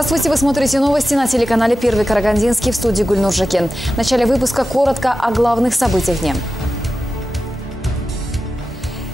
Здравствуйте, вы смотрите новости на телеканале «Первый Карагандинский» в студии Гульнур Жакен. В начале выпуска коротко о главных событиях дня.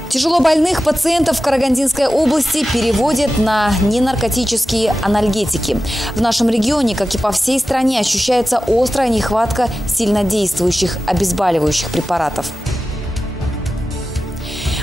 Тяжело больных пациентов в Карагандинской области переводят на ненаркотические анальгетики. В нашем регионе, как и по всей стране, ощущается острая нехватка сильнодействующих обезболивающих препаратов.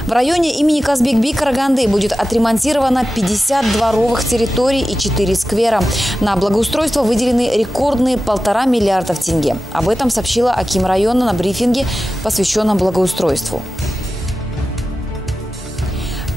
В районе имени Казбекби Караганды будет отремонтировано 50 дворовых территорий и 4 сквера. На благоустройство выделены рекордные полтора миллиардов тенге. Об этом сообщила Аким района на брифинге, посвященном благоустройству.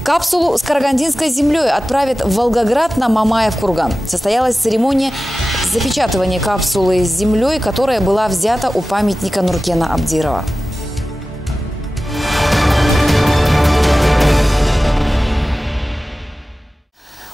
Капсулу с карагандинской землей отправят в Волгоград на Мамаев курган. Состоялась церемония запечатывания капсулы с землей, которая была взята у памятника Нуркена Абдирова.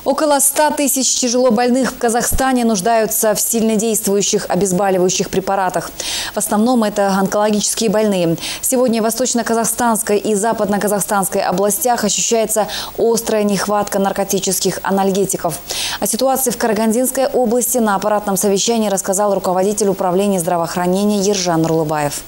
Около 100 тысяч тяжело больных в Казахстане нуждаются в сильнодействующих обезболивающих препаратах. В основном это онкологические больные. Сегодня в Восточно-Казахстанской и Западно-Казахстанской областях ощущается острая нехватка наркотических анальгетиков. О ситуации в Карагандинской области на аппаратном совещании рассказал руководитель управления здравоохранения Ержан Нурлыбаев.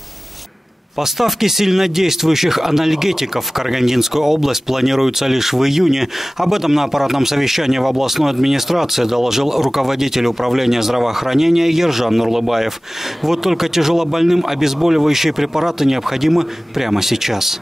Поставки сильнодействующих анальгетиков в Карагандинскую область планируются лишь в июне. Об этом на аппаратном совещании в областной администрации доложил руководитель управления здравоохранения Ержан Нурлыбаев. Вот только тяжелобольным обезболивающие препараты необходимы прямо сейчас.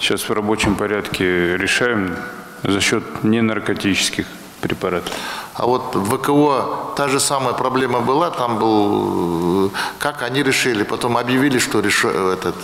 Сейчас в рабочем порядке решаем за счет ненаркотических препаратов. А вот в ВКО та же самая проблема была, там был, как они решили, потом объявили, что реш... этот,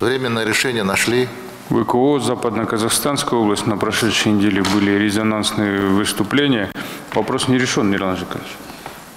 временное решение нашли. В ВКО Западно-Казахстанская область на прошедшей неделе были резонансные выступления. Вопрос не решен, Мирлан Жикович.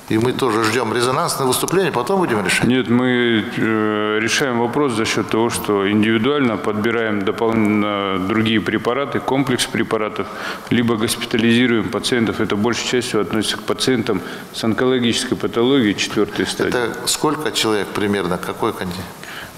И мы тоже ждем резонансное выступление, потом будем решать? Нет, мы э, решаем вопрос за счет того, что индивидуально подбираем дополнительно другие препараты, комплекс препаратов, либо госпитализируем пациентов. Это большей частью относится к пациентам с онкологической патологией четвертой стадии. Это сколько человек примерно? Какой континент?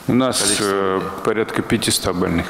У нас э, порядка 500 больных.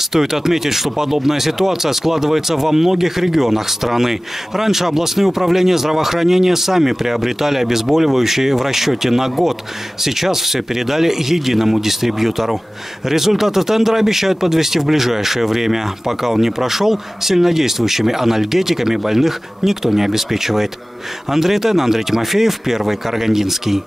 Стоит отметить, что подобная ситуация складывается во многих регионах страны. Раньше областные управления здравоохранения сами приобретали обезболивающие в расчете на год. Сейчас все передали единому дистрибьютору. Результаты тендера обещают подвести в ближайшее время. Пока он не прошел, сильнодействующими анальгетиками больных никто не обеспечивает. Андрей Тен, Андрей Тимофеев, Первый Карагандинский.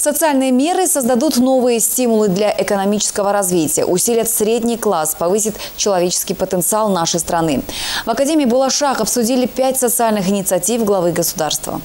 Социальные меры создадут новые стимулы для экономического развития, усилят средний класс, повысит человеческий потенциал нашей страны. В Академии Булашах обсудили пять социальных инициатив главы государства.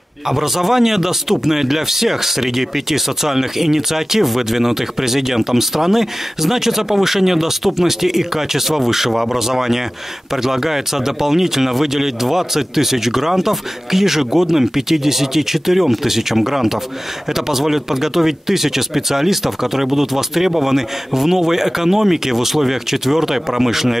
Образование, доступное для всех среди пяти социальных инициатив, выдвинутых президентом страны, значится повышение доступности и качества высшего образования. Предлагается дополнительно выделить 20 тысяч грантов к ежегодным 54 тысячам грантов. Это позволит подготовить тысячи специалистов, которые будут востребованы в новой экономике в условиях четвертой промышленной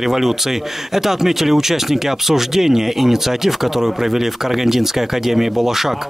революции. Это отметили участники обсуждения инициатив, которую провели в Карагандинской академии «Балашак».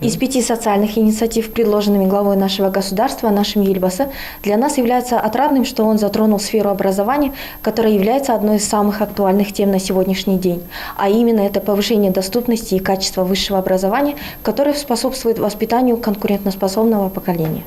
Из пяти социальных инициатив, предложенными главой нашего государства, нашим Ельбасы, для нас является отрадным, что он затронул сферу образования, которая является одной из самых актуальных тем на сегодняшний день. А именно это повышение доступности и качества высшего образования, которое способствует воспитанию конкурентоспособного поколения.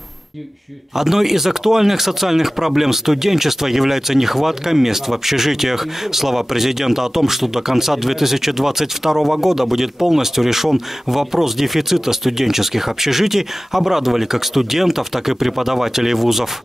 Одной из актуальных социальных проблем студенчества является нехватка мест в общежитиях. Слова президента о том, что до конца 2022 года будет полностью решен вопрос дефицита студенческих общежитий, обрадовали как студентов, так и преподавателей вузов.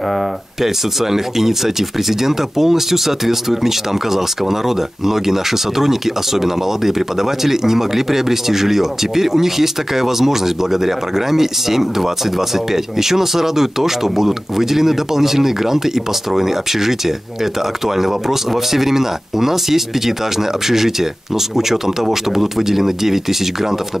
Пять социальных инициатив президента полностью соответствуют мечтам казахского народа. Многие наши сотрудники, особенно молодые преподаватели, не могли приобрести жилье. Теперь у них есть такая возможность благодаря программе 7-20-25. Еще нас радует то, что будут выделены дополнительные гранты и построены общежития. Это актуальный вопрос во все времена. У нас есть пятиэтажное общежитие, но с учетом того, что будут выделены 9 тысяч грантов на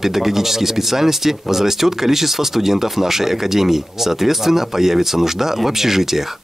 педагогические специальности, возрастет количество студентов нашей академии. Соответственно, появится нужда в общежитиях.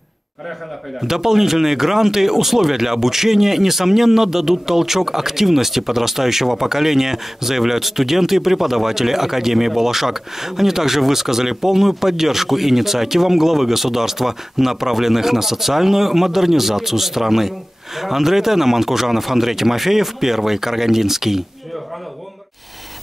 Дополнительные гранты, условия для обучения, несомненно, дадут толчок активности подрастающего поколения, заявляют студенты и преподаватели Академии Балашак. Они также высказали полную поддержку инициативам главы государства, направленных на социальную модернизацию страны. Андрей Тена, Манкужанов, Андрей Тимофеев, Первый Карагандинский.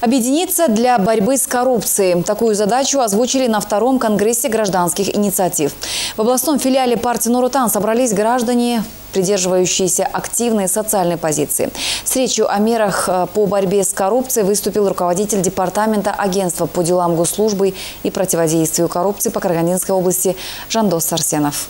Объединиться для борьбы с коррупцией. Такую задачу озвучили на втором конгрессе гражданских инициатив. В областном филиале партии «Нурутан» собрались граждане, придерживающиеся активной социальной позиции. С речью о мерах э, по борьбе с коррупцией выступил руководитель департамента агентства по делам госслужбы и противодействию коррупции по Карагандинской области Жандос Арсенов.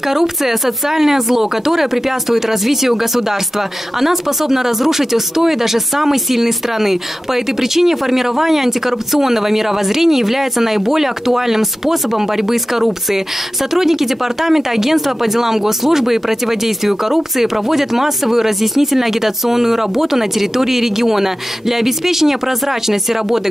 Коррупция – социальное зло, которое препятствует развитию государства. Она способна разрушить устои даже самой сильной страны. По этой причине формирование антикоррупционного мировоззрения является наиболее актуальным способом борьбы с коррупцией. Сотрудники Департамента агентства по делам госслужбы и противодействию коррупции проводят массовую разъяснительно-агитационную работу на территории региона для обеспечения прозрачности работы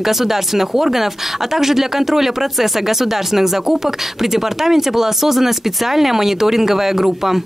государственных органов, а также для контроля процесса государственных закупок при Департаменте была создана специальная мониторинговая мониторинговая группа.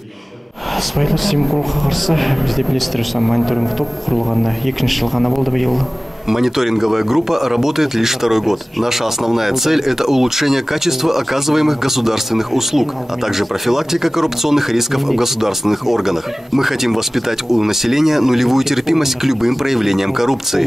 сыбайлас жемқорлыққа қарсы бізде білесіздер осы мониторинг топ құрылғанына екінші жыл ғана болды биыл Мониторинговая группа работает лишь второй год. Наша основная цель – это улучшение качества оказываемых государственных услуг, а также профилактика коррупционных рисков в государственных органах. Мы хотим воспитать у населения нулевую терпимость к любым проявлениям коррупции.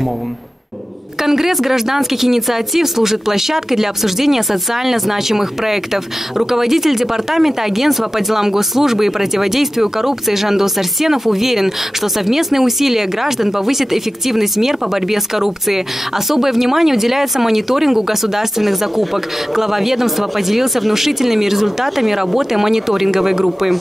Конгресс гражданских инициатив служит площадкой для обсуждения социально значимых проектов. Руководитель департамента агентства по делам госслужбы и противодействию коррупции Жандос Арсенов уверен, что совместные усилия граждан повысят эффективность мер по борьбе с коррупцией. Особое внимание уделяется мониторингу государственных закупок. Глава ведомства поделился внушительными результатами работы мониторинговой группы.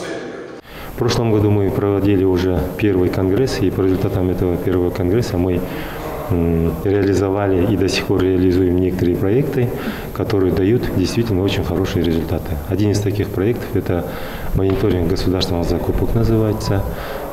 В прошлом году мы проводили уже первый конгресс, и по результатам этого первого конгресса мы реализовали и до сих пор реализуем некоторые проекты, которые дают действительно очень хорошие результаты. Один из таких проектов – это мониторинг государственных закупок называется.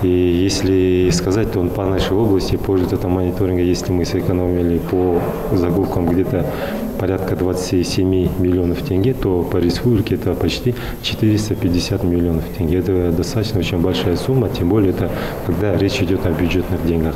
И если сказать, то он по нашей области, по результатам мониторинга, если мы сэкономили по закупкам где-то порядка 27 миллионов тенге, то по республике это почти 450 миллионов тенге. Это достаточно очень большая сумма, тем более это когда речь идет о бюджетных деньгах.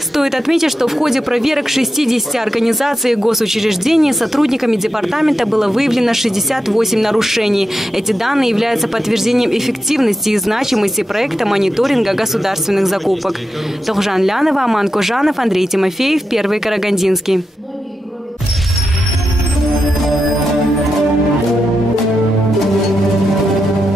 Стоит отметить, что в ходе проверок 60 организаций и госучреждений сотрудниками департамента было выявлено 68 нарушений. Эти данные являются подтверждением эффективности и значимости проекта мониторинга государственных закупок. Тохжан Лянова, Аман Кожанов, Андрей Тимофеев, Первый Карагандинский.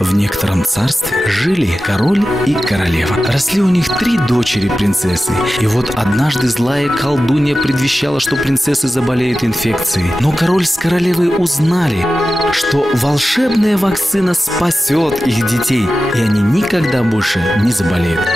В некотором царстве жили король и королева. Росли у них три дочери принцессы. И вот однажды злая колдунья предвещала, что принцессы заболеют инфекцией. Но король с королевой узнали, что волшебная вакцина спасет их детей, и они никогда больше не заболеют.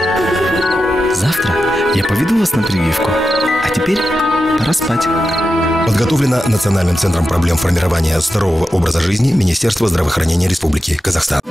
Завтра я поведу вас на прививку. А теперь пора спать. Подготовлено Национальным центром проблем формирования здорового образа жизни Министерства здравоохранения Республики Казахстан.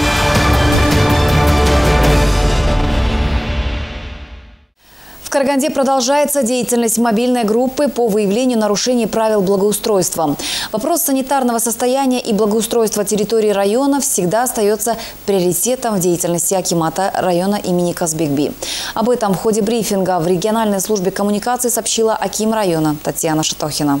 Караганде продолжается деятельность мобильной группы по выявлению нарушений правил благоустройства. Вопрос санитарного состояния и благоустройства территории района всегда остается приоритетом в деятельности Акимата района имени Казбекби. Об этом в ходе брифинга в региональной службе коммуникации сообщила Аким района Татьяна Шатохина.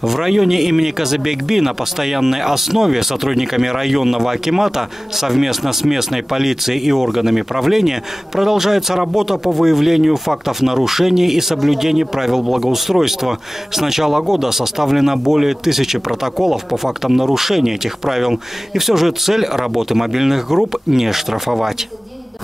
В районе имени Казабекби на постоянной основе сотрудниками районного акимата совместно с местной полицией и органами правления продолжается работа по выявлению фактов нарушений и соблюдения правил благоустройства. С начала года составлено более тысячи протоколов по фактам нарушения этих правил. И все же цель работы мобильных групп – не штрафовать.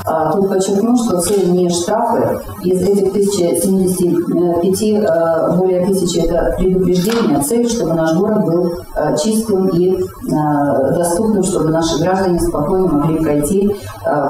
А, тут подчеркну, что цель не штрафы. Из этих 1075 э, более тысячи это предупреждение. Цель, чтобы наш город был э, чистым и э, доступным, чтобы наши граждане спокойно могли пройти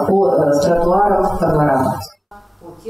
по тротуарам, по дворам.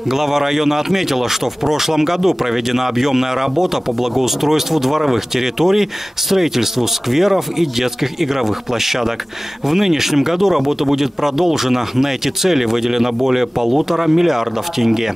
Глава района отметила, что в прошлом году проведена объемная работа по благоустройству дворовых территорий, строительству скверов и детских игровых площадок. В нынешнем году работа будет продолжена. На эти цели выделено более полутора миллиардов тенге.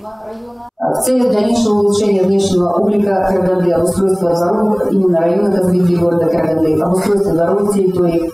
В целях дальнейшего улучшения внешнего облика Караганды, обустройства дворов именно района Казбеги города Караганды, обустройства дворовых территорий,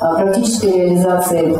практической реализации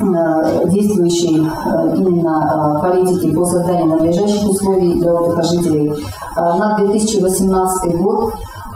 действующей э, именно э, политики по созданию надлежащих условий для отдыха жителей. На 2018 год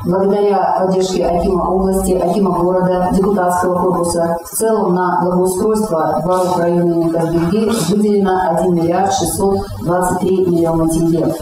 благодаря поддержке Акима области, Акима города, депутатского корпуса, в целом на благоустройство дворов района Казбеги выделено 1 миллиард 623 миллиона тенге.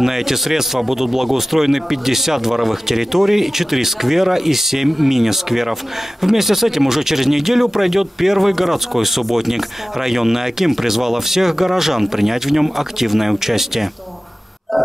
На эти средства будут благоустроены 50 дворовых территорий, 4 сквера и 7 мини-скверов. Вместе с этим уже через неделю пройдет первый городской субботник. Районный Аким призвала всех горожан принять в нем активное участие.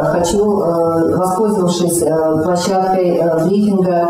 Хочу, э, воспользовавшись э, площадкой э, брифинга,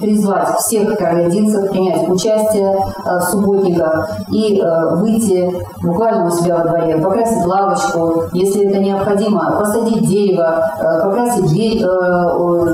призвать всех карагандинцев принять участие в субботниках и выйти буквально у себя во дворе, покрасить лавочку, если это необходимо, посадить дерево, покрасить дверь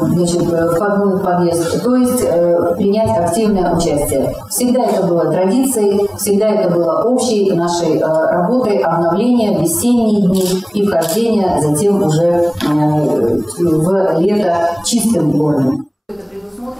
значит, входной подъезд, то есть принять активное участие. Всегда это было традицией, всегда это было общей нашей работой обновления весенние дни и вхождения затем уже э, в лето чистым городом.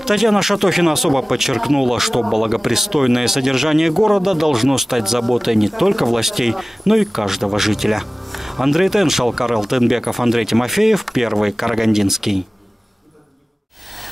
Татьяна Шатохина особо подчеркнула, что благопристойное содержание города должно стать заботой не только властей, но и каждого жителя. Андрей Теншал, Карел Тенбеков, Андрей Тимофеев, Первый Карагандинский.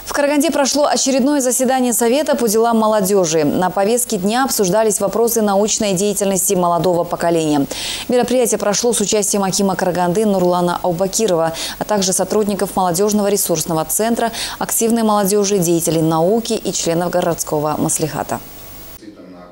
В Караганде прошло очередное заседание Совета по делам молодежи. На повестке дня обсуждались вопросы научной деятельности молодого поколения. Мероприятие прошло с участием Акима Караганды Нурлана Аубакирова, а также сотрудников молодежного ресурсного центра, активной молодежи, деятелей науки и членов городского маслихата.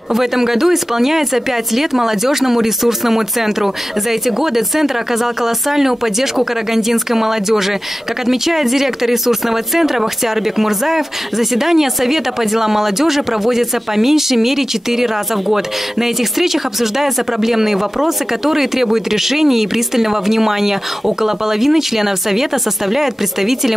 В этом году исполняется пять лет молодежному ресурсному центру. За эти годы центр оказал колоссальную поддержку карагандинской молодежи. Как отмечает директор ресурсного центра Бахтиарбек Мурзаев, заседание Совета по делам молодежи проводится по меньшей мере четыре раза в год. На этих встречах обсуждаются проблемные вопросы, которые требуют решения и пристального внимания. Около половины членов Совета составляют представители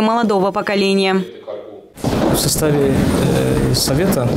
молодого поколения. В составе э, Совета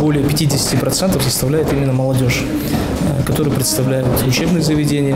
более 50% составляет именно молодежь, э, которая представляет учебные заведения,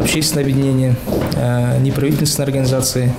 общественные объединения, э, неправительственные организации,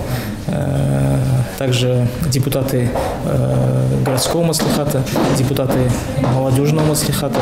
также депутаты городского маслихата, депутаты молодежного маслихата.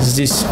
Здесь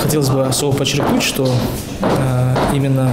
хотелось бы особо подчеркнуть, что именно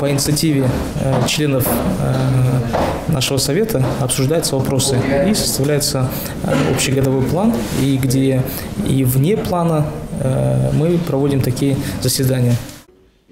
по инициативе э, членов э, нашего совета обсуждаются вопросы и составляется э, общегодовой план, и где и вне плана мы проводим такие заседания.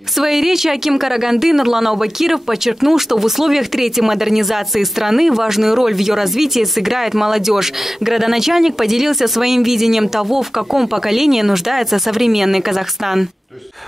В своей речи Аким Караганды Нурлан Аубакиров подчеркнул, что в условиях третьей модернизации страны важную роль в ее развитии сыграет молодежь. Градоначальник поделился своим видением того, в каком поколении нуждается современный Казахстан.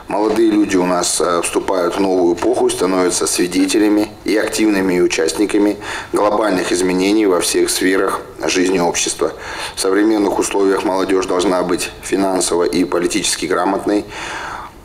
Молодые люди у нас э, вступают в новую эпоху, становятся свидетелями и активными участниками глобальных изменений во всех сферах жизни общества. В современных условиях молодежь должна быть финансово и политически грамотной,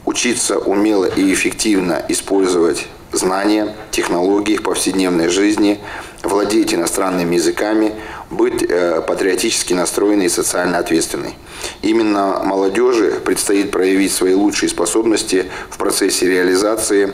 учиться умело и эффективно использовать знания, технологии в повседневной жизни, владеть иностранными языками, быть э, патриотически настроенной и социально ответственной. Именно молодежи предстоит проявить свои лучшие способности в процессе реализации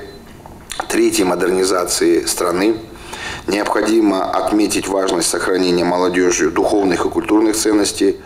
третьей модернизации страны. Необходимо отметить важность сохранения молодежью духовных и культурных ценностей –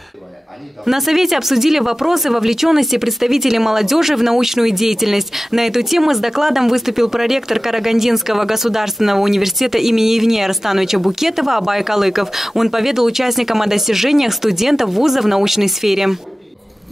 на Совете обсудили вопросы вовлеченности представителей молодежи в научную деятельность. На эту тему с докладом выступил проректор Карагандинского государственного университета имени Евнея Арстановича Букетова Абай Калыков. Он поведал участникам о достижениях студентов вуза в научной сфере.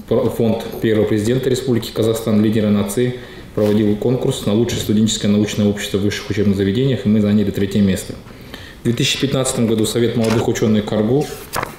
Фонд первого президента Республики Казахстан «Лидеры нации» проводил конкурс на лучшее студенческое научное общество в высших учебных заведениях, и мы заняли третье место. В 2015 году Совет молодых ученых КАРГУ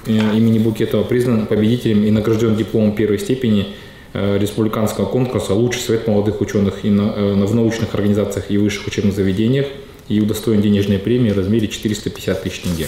имени Букетова признан победителем и награжден дипломом первой степени э, республиканского конкурса «Лучший совет молодых ученых и на, э, в научных организациях и высших учебных заведениях» и удостоен денежной премии в размере 450 тысяч тенге.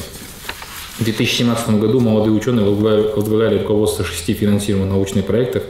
В 2017 году молодые ученые возглавляли руководство шести финансируемых научных проектов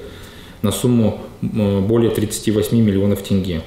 на сумму более 38 миллионов тенге.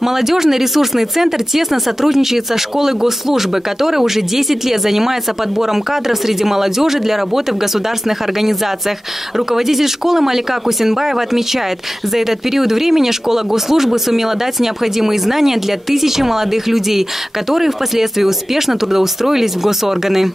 Молодежный ресурсный центр тесно сотрудничает со школой госслужбы, которая уже 10 лет занимается подбором кадров среди молодежи для работы в государственных организациях. Руководитель школы Малика Кусинбаева отмечает, за этот период времени школа госслужбы сумела дать необходимые знания для тысячи молодых людей, которые впоследствии успешно трудоустроились в госорганы.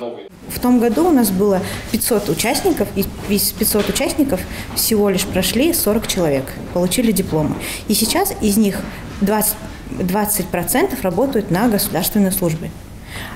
В том году у нас было 500 участников, и из 500 участников всего лишь прошли 40 человек, получили дипломы. И сейчас из них 20 20% работают на государственной службе.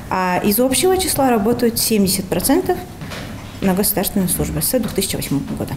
А из общего числа работают 70% на государственной службе с 2008 года.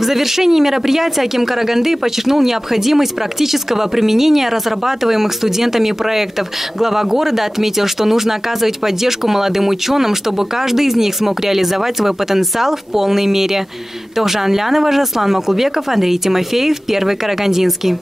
В завершении мероприятия Аким Караганды подчеркнул необходимость практического применения разрабатываемых студентами проектов. Глава города отметил, что нужно оказывать поддержку молодым ученым, чтобы каждый из них смог реализовать свой потенциал в полной мере. Тохжан Лянова, Жаслан Макулбеков, Андрей Тимофеев, Первый Карагандинский.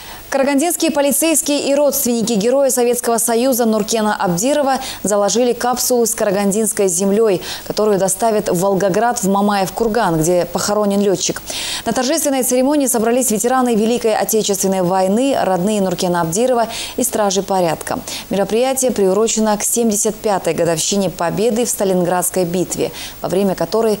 Карагандинские полицейские и родственники героя Советского Союза Нуркена Абдирова заложили капсулу с карагандинской землей, которую доставят в Волгоград в Мамаев-Курган, где похоронен летчик. На торжественной церемонии собрались ветераны Великой Отечественной войны, родные Нуркена Абдирова и стражи порядка. Мероприятие приурочено к 75-й годовщине победы в Сталинградской битве, во время которой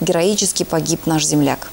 героически погиб наш земляк.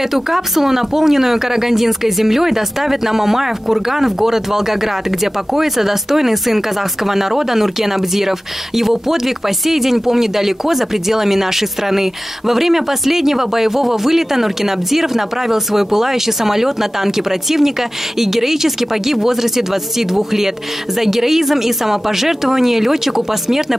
Эту капсулу, наполненную карагандинской землей, доставят на Мамаев курган в город Волгоград, где покоится достойный сын казахского народа Нуркен Абдиров. Его подвиг по сей день помнит далеко за пределами нашей страны. Во время последнего боевого вылета Нуркен Абдиров направил свой пылающий самолет на танки противника и героически погиб в возрасте 22 лет. За героизм и самопожертвование летчику посмертно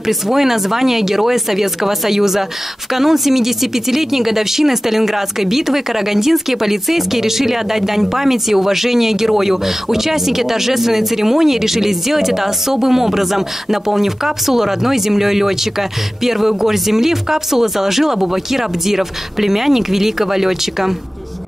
присвоено звание Героя Советского Союза. В канун 75-летней годовщины Сталинградской битвы Карагандинский Карагандинские полицейские решили отдать дань памяти и уважения герою. Участники торжественной церемонии решили сделать это особым образом, наполнив капсулу родной землей летчика. Первую горсть земли в капсулу заложил Абубакир Абдиров, племянник великого летчика.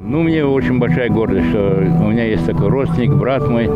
Ну, мне очень большая гордость, что у меня есть такой родственник, брат мой,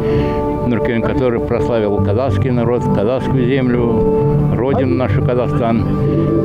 который прославил казахский народ, казахскую землю, родину нашу Казахстан.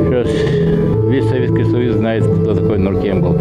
Сейчас весь Советский Союз знает, кто такой Нуркен был.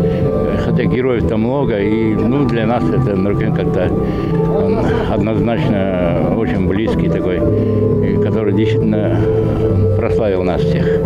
Хотя героев там много, и ну, для нас это Нуркен как-то однозначно очень близкий такой, который действительно прославил нас всех.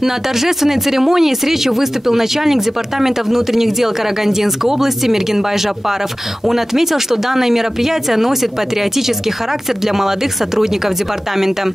На торжественной церемонии с речью выступил начальник Департамента внутренних дел Карагандинской области Мергенбай Жапаров. Он отметил, что данное мероприятие носит патриотический характер для молодых сотрудников департамента.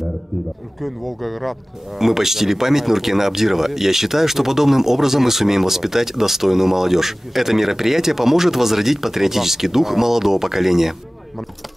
Мы почтили память Нуркена Абдирова. Я считаю, что подобным образом мы сумеем воспитать достойную молодежь. Это мероприятие поможет возродить патриотический дух молодого поколения.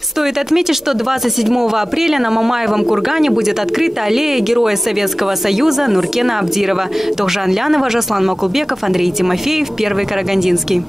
Стоит отметить, что 27 апреля на Мамаевом кургане будет открыта аллея Героя Советского Союза Нуркена Абдирова. Тохжан Лянова, Жаслан Макулбеков, Андрей Тимофеев, Первый Карагандинский.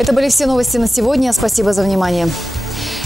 Это были все новости на сегодня. Спасибо за внимание.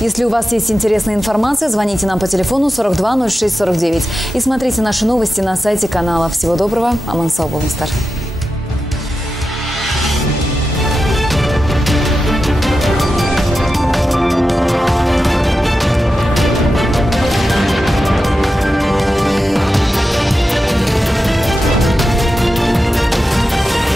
Если у вас есть интересная информация, звоните нам по телефону 42 06 49 и смотрите наши новости на сайте канала. Всего доброго. Аман Салбовмистер.